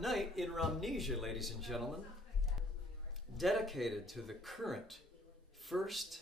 Night in Romnesia, ladies and gentlemen, dedicated to the current first,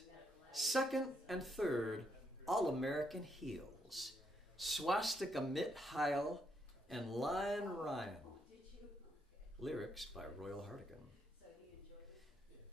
second, and third All American heels Swastika Mitt Heil and Lyin' Ryan. Lyrics by Royal Hartigan.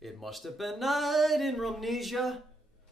It must have been night in Romnesia.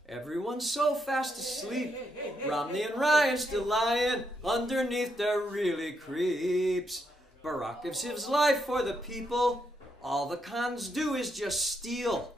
Everyone's so fast asleep. Romney and Ryan still lying underneath they're really creeps. Barack gives his life for the people. All the cons do is just steal.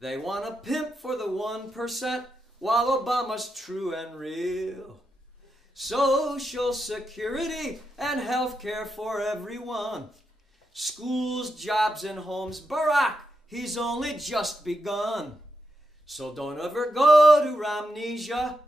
They want a pimp for the 1%, while Obama's true and real. Social security and health care for everyone. Schools, jobs, and homes. Barack, he's only just begun. So don't ever go to Romnesia.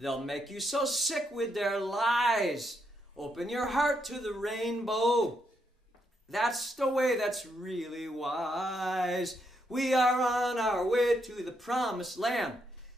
They'll make you so sick with their lies. Open your heart to the rainbow. That's the way that's really wise. We are on our way to the promised land,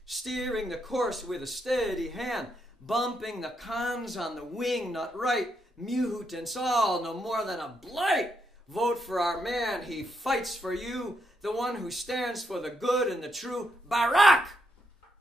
steering the course with a steady hand, bumping the cons on the wing, not right. Mutants all no more than a blight. Vote for our man, he fights for you, the one who stands for the good and the true. Barack!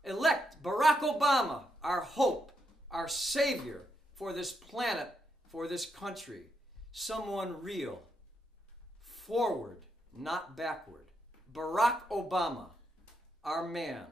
Elect Barack Obama, our hope, our savior for this planet, for this country. Someone real. Forward, not backward. Barack Obama, our man.